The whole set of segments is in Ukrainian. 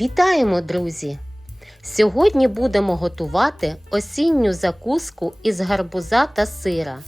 Вітаємо, друзі! Сьогодні будемо готувати осінню закуску із гарбуза та сира.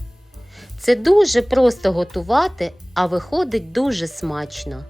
Це дуже просто готувати, а виходить дуже смачно.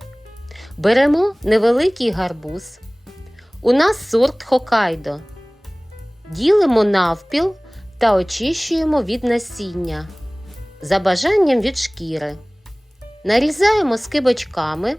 Беремо невеликий гарбуз. У нас сорт Хокайдо. Ділимо навпіл та очищуємо від насіння. За бажанням від шкіри. Нарізаємо скибочками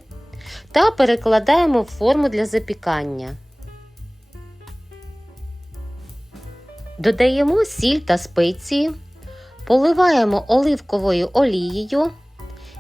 та перекладаємо в форму для запікання. Додаємо сіль та спеції, поливаємо оливковою олією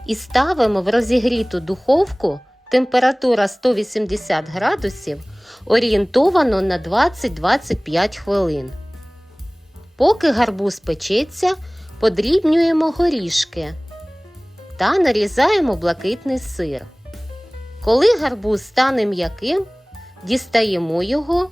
і ставимо в розігріту духовку температура 180 градусів орієнтовано на 20-25 хвилин. Поки гарбуз печеться, подрібнюємо горішки та нарізаємо блакитний сир. Коли гарбуз стане м'яким, дістаємо його,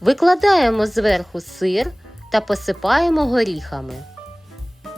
викладаємо зверху сир та посипаємо горіхами.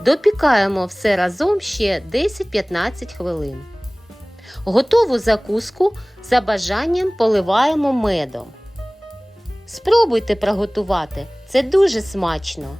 Допікаємо все разом ще 10-15 хвилин. Готову закуску за бажанням поливаємо медом. Спробуйте приготувати, це дуже смачно.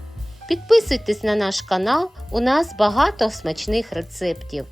Підписуйтесь на наш канал, у нас багато смачних рецептів.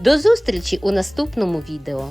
До зустрічі у наступному відео.